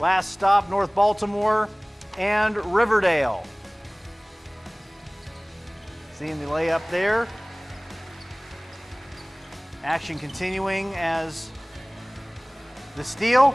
Last stop, North Baltimore and Riverdale. Seeing the layup there. Action continuing as the steal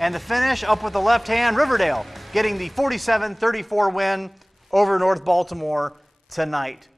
and the finish up with the left hand. Riverdale getting the 47 34 win over North Baltimore tonight.